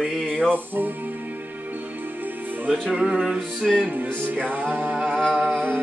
ray of hope flitters in the sky.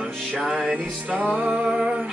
A shiny star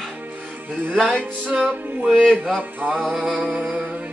lights up way up high.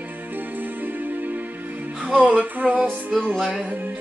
All across the land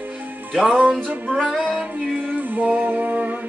dawns a brand new morn.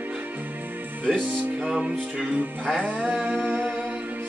This comes to pass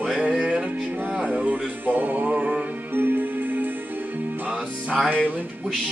when a child is born. Silent wish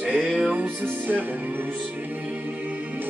sails the seven seas.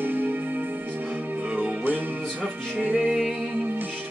The winds have changed,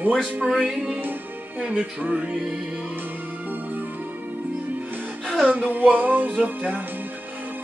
whispering in the trees. And the walls of doubt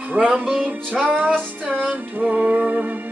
crumble, tossed and torn.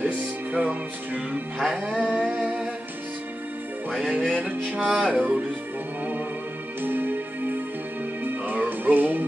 This comes to pass when a child is born.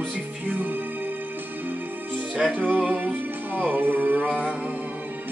Rosy fume settles all around.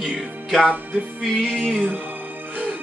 You've got the feel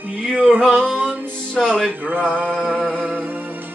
you're on solid ground.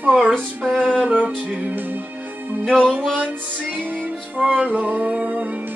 For a spell or two, no one seems forlorn.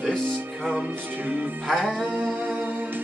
This comes to pass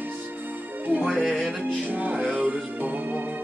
when a child is born.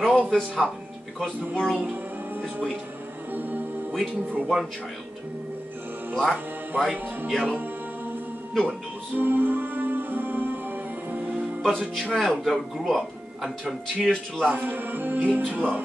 And all this happened because the world is waiting. Waiting for one child. Black, white, yellow, no one knows. But a child that would grow up and turn tears to laughter, hate to love,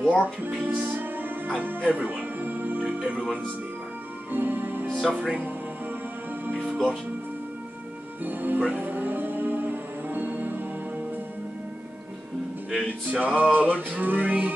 war to peace, and everyone to everyone's neighbour. Suffering be forgotten forever. It's all a dream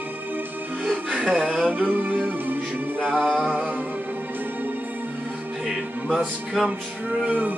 and illusion now. It must come true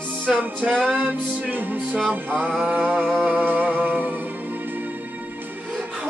sometime soon, somehow.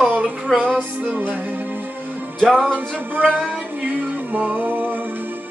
All across the land dawns a brand new morn.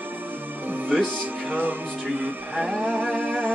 This comes to pass